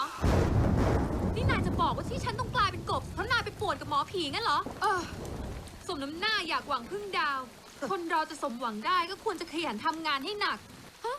อ นี่นายจะบอกว่าที่ฉันต้องกลายเป็นกบ เพราะนายไปป่วนกับหมอผีงั้นเหรอ เออ สมน้ำหน้าอยากหวังพึ่งดาว คนเราจะสมหวังได้ก็ควรจะขยันทำงานให้หนัก ฮะ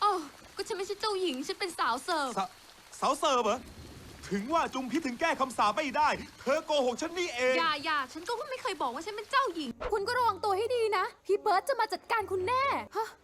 โอ้ก็ฉันไม่ใช่เจ้าหญิง ฉันเป็นสาวเสิร์ฟ สาสาวเสิร์ฟเหรอ ถึงว่าจุมพิษถึงแก้คำสาปไม่ได้ เธอโกหกฉันนี่เอง อย่าอย่าฉันก็ไม่เคยบอกว่าฉันเป็นเจ้าหญิง คุณก็ระวังตัวให้ดีนะ พี่เบิร์ตจะมาจัดการคุณแน่ ฮะไม่มีทาง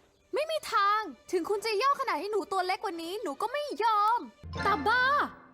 ถึงคุณจะย่อขนาดให้หนูตัวเล็กกว่านี้หนูก็ไม่ยอม ตาบ้า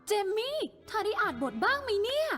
เจมมี่เธอได้อ่านบทบ้างไหมเนี่ย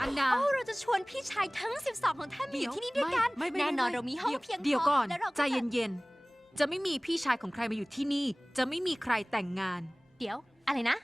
อันนาโอ้เราจะชวนพี่ชายทั้ง 12 ของท่านมาอยู่ที่นี่ด้วยกัน ไม่ไม่ไม่แน่นอนไม่เรามีห้องดี๋วเพียงพอเดี๋ยวก่อนแล้วเราก็ใจเย็นๆ จะไม่มีพี่ชายของใครมาอยู่ที่นี่ จะไม่มีใครแต่งงาน เดี๋ยว อะไรนะ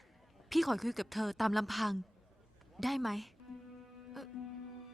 พี่ขอคุยกับเธอตามลำพัง ได้ไหมเอ่อ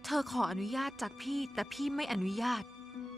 เธอขออนุญาตจากพี่แต่พี่ไม่อนุญาต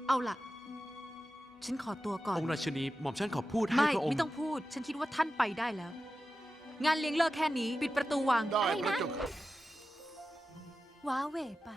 เอาล่ะ ฉันขอตัวก่อน องค์ราชินีหม่อมฉันขอพูดให้ไม่ พระองค์ ไม่ต้องพูด ฉันคิดว่าท่านไปได้แล้ว งานเลี้ยงเลิกแค่นี้ ปิดประตูวัง ได้อะไรพระนะเจ้าค่ะ ว้าเหวไป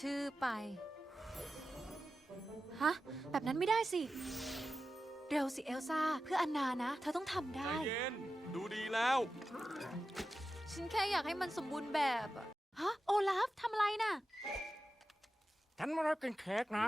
ชื่อไป ฮะ แบบนั้นไม่ได้สิ เร็วสิเอลซ่า เพื่ออันนานะ เธอต้องทำได้ เย็น ดูดีแล้ว ฉันแค่อยากให้มันสมบูรณ์แบบอะฮะ โอลาฟทำอะไรน่ะ ฉันมารับกินเค้กนะ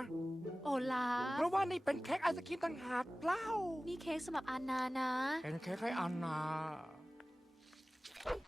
โอลาเพฟราะว่านี่เป็นเค้กไอศครีมต่างหากเล่า นี่เค้กสำหรับอันนานะ เป็นเค้กให้อันนา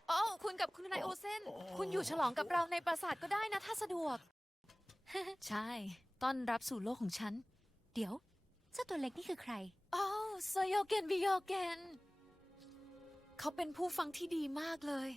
โอ้คุณกับคุณนายโอเซน คุณอยู่ฉลองกับเราในปราสาทก็ได้นะ ถ้าสะดวก ใช่ ต้อนรับสู่โลกของฉัน เดี๋ยว เจ้าตัวเล็กนี่คือใครโอ้โซโยเกนบิโยเกน เขาเป็นผู้ฟังที่ดีมากเลย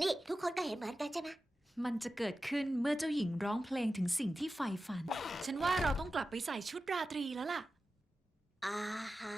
นี่ทุกคนก็เห็นเหมือนกันใช่ไหม มันจะเกิดขึ้นเมื่อเจ้าหญิงร้องเพลงถึงสิ่งที่ใฝ่ฝัน ฉันว่าเราต้องกลับไปใส่ชุดราตรีแล้วล่ะ อ่าฮะ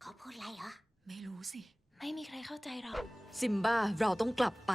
เขาพูดอะไรเหรอ ไม่รู้สิ ไม่มีใครเข้าใจหรอก ซิมบ้าเราต้องกลับไป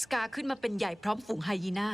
สกาขึ้นมาเป็นใหญ่พร้อมฝูงไฮยีน่า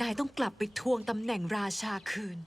นายต้องกลับไปทวงตำแหน่งราชาคืน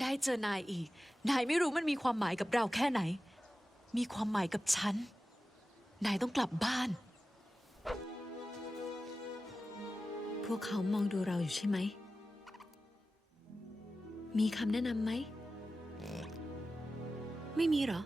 ได้เจอนายอีก นายไม่รู้มันมีความหมายกับเราแค่ไหน มีความหมายกับฉัน นายต้องกลับบ้าน พวกเขามองดูเราอยู่ใช่ไหม มีคำแนะนำไหม ไม่มีหรอ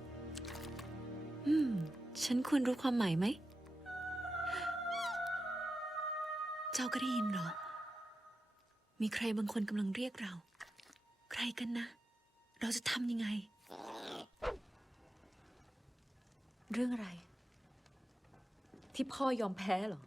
อืม ฉันควรรู้ความหมายไหม เจ้าก็ได้ยินหรอ มีใครบางคนกำลังเรียกเรา ใครกันนะ เราจะทำยังไง เรื่องอะไร ที่พ่อยอมแพ้เหรอ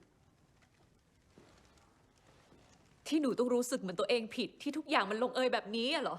ที่หนูต้องรู้สึกเหมือนตัวเองผิดที่ทุกอย่างมันลงเอยแบบนี้อะเหรอ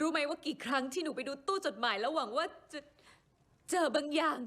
รู้ไหมว่ากี่ครั้งที่หนูไปดูตู้จดหมายแล้วหวังว่าจะเจอบางอย่าง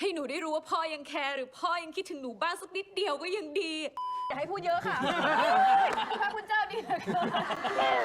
ให้หนูได้รู้ว่าพ่อยังแคร์หรือพ่อยังคิดถึงหนูบ้างสักนิดเดียวก็ยังดี อย่าให้พูดเยอะค่ะ พระคุณเจ้าดีเหลือเกิน